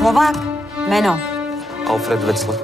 Slovák? Meno. Alfred Wetzler.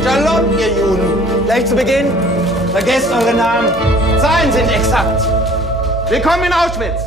Shalom, ihr Juden. Gleich zu Beginn, vergesst eure Namen. Zahlen sind exakt. Willkommen in Auschwitz.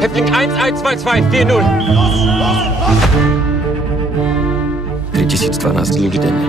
Häftling 112240. 3012 ľudí denne.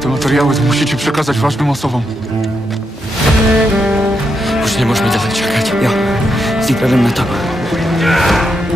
Te materiały musicie przekazać ważnym osobom. Už nemôžeme ďalej čakať. Jo, idem na to.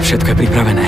Všetko je pripravené.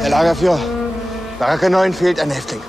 Herr Lagerführer, Baracke 9 fehlt ein Häftling.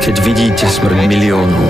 Keď vidíte smrť miliónov,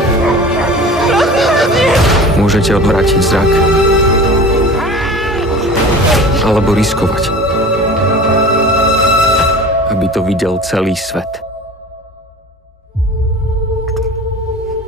môžete odvrátiť zrak. Alebo riskovať. Aby to videl celý svet.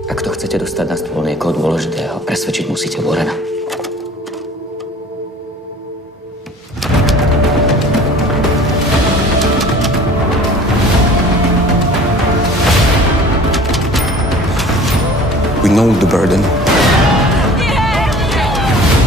Ak to chcete dostať na stôl niekoho dôležitého, presvedčiť musíte Borena. We know the burden.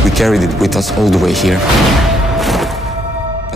We carried it with us all the way here.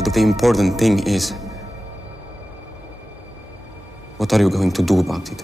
But the important thing is what are you going to do about it?